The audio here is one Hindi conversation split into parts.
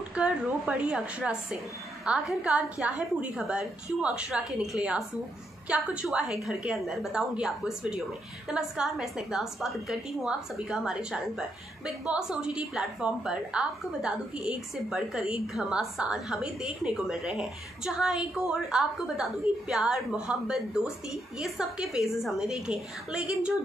फूट कर रो पड़ी अक्षरा सिंह। आखिरकार क्या है पूरी खबर? क्यों अक्षरा के निकले आँसू? क्या कुछ हुआ है घर के अंदर? बताऊँगी आपको इस वीडियो में। नमस्कार, मैं स्निग्धा स्वागत करती हूँ आप सभी का हमारे चैनल पर। Bigg Boss O T platform पर आपको बता दूँ कि एक से बढ़कर एक घमासान हमें देखने को मिल रहे हैं। जहाँ एक और आपको बता दूँ कि प्यार, मोहब्बत, दोस्ती, ये सब के फेजेस हमने देखे लेकिन जो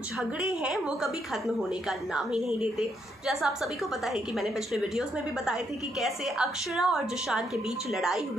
झगड़े हैं, वो कभी खत्म होने का नाम ही नहीं लेते। जैसा आप सभी को पता है कि मैंने पिछले वीडियोज़ में भी बताए थे कि कैसे अक्षरा और जशान के बीच लड़ाई हुई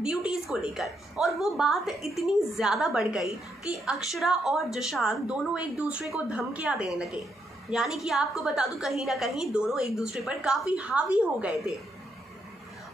ड्यूटीज़ को लेकर। और वो बात इतनी ज़्यादा बढ़ गई कि अक्षरा और जशान दोनों एक दूसरे को धमकियाँ देने लगे। यानी कि आपको बता दूँ, कहीं ना कहीं दोनों एक दूसरे पर काफ़ी हावी हो गए थे।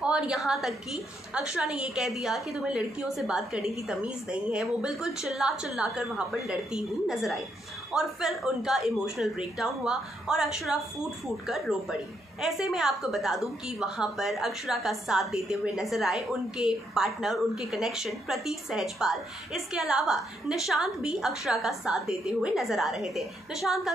और यहाँ तक कि अक्षरा ने ये कह दिया कि तुम्हें लड़कियों से बात करने की तमीज़ नहीं है। वो बिल्कुल चिल्ला चिल्ला कर वहाँ पर लड़ती हुई नज़र आई और फिर उनका इमोशनल ब्रेकडाउन हुआ और अक्षरा फूट फूट कर रो पड़ी। ऐसे में आपको बता दूँ कि वहाँ पर अक्षरा का साथ देते हुए नज़र आए उनके पार्टनर उनके कनेक्शन प्रतीक सहजपाल। इसके अलावा निशांत भी अक्षरा का साथ देते हुए नज़र आ रहे थे। निशांत का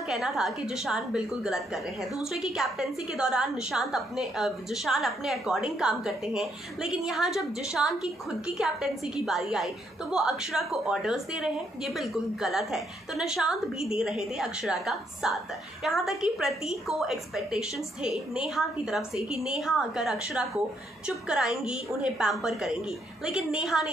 कहना था कि जिशान बिल्कुल गलत कर रहे हैं। दूसरे की कैप्टनसी के दौरान निशांत अपने जिशान अपने अकॉर्डिंग काम करते हैं। लेकिन यहाँ जब जिशान की खुद की कैप्टनसी की बारी आई तो वो अक्षरा को ऑर्डर्स दे रहे हैं। ये बिल्कुल गलत है। तो निशांत भी दे रहे थे अक्षरा का साथ। यहाँ तक कि प्रतीक को एक्सपेक्टेशंस थे नेहा की तरफ़ से कि नेहा आकर अक्षरा को चुप कराएँगी, उन्हें पैम्पर करेंगी। लेकिन नेहा ने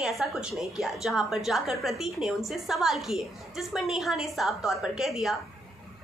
ऐसा कुछ नहीं किया, जहाँ पर जाकर प्रतीक ने उनसे सवाल किए, जिसमें नेहा ने साफ़ तौर पर कह दिया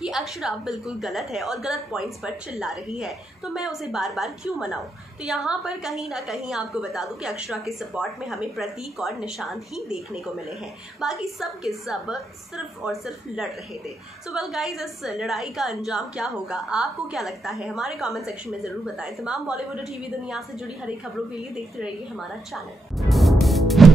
कि अक्षरा बिल्कुल गलत है और गलत पॉइंट्स पर चिल्ला रही है। तो मैं उसे बार बार क्यों मनाऊं? तो यहाँ पर कहीं ना कहीं आपको बता दूँ कि अक्षरा के सपोर्ट में हमें प्रतीक और निशांत ही देखने को मिले हैं। बाकी सब के सब सिर्फ़ और सिर्फ़ लड़ रहे थे। सो वेल गाइज़ इस लड़ाई का अंजाम क्या होगा? आपको क्या लगता है? हमारे कॉमेंट सेक्शन में ज़रूर बताएँ। तमाम बॉलीवुड और टीवी दुनिया से जुड़ी हर एक खबरों के लिए देखते रहिए हमारा चैनल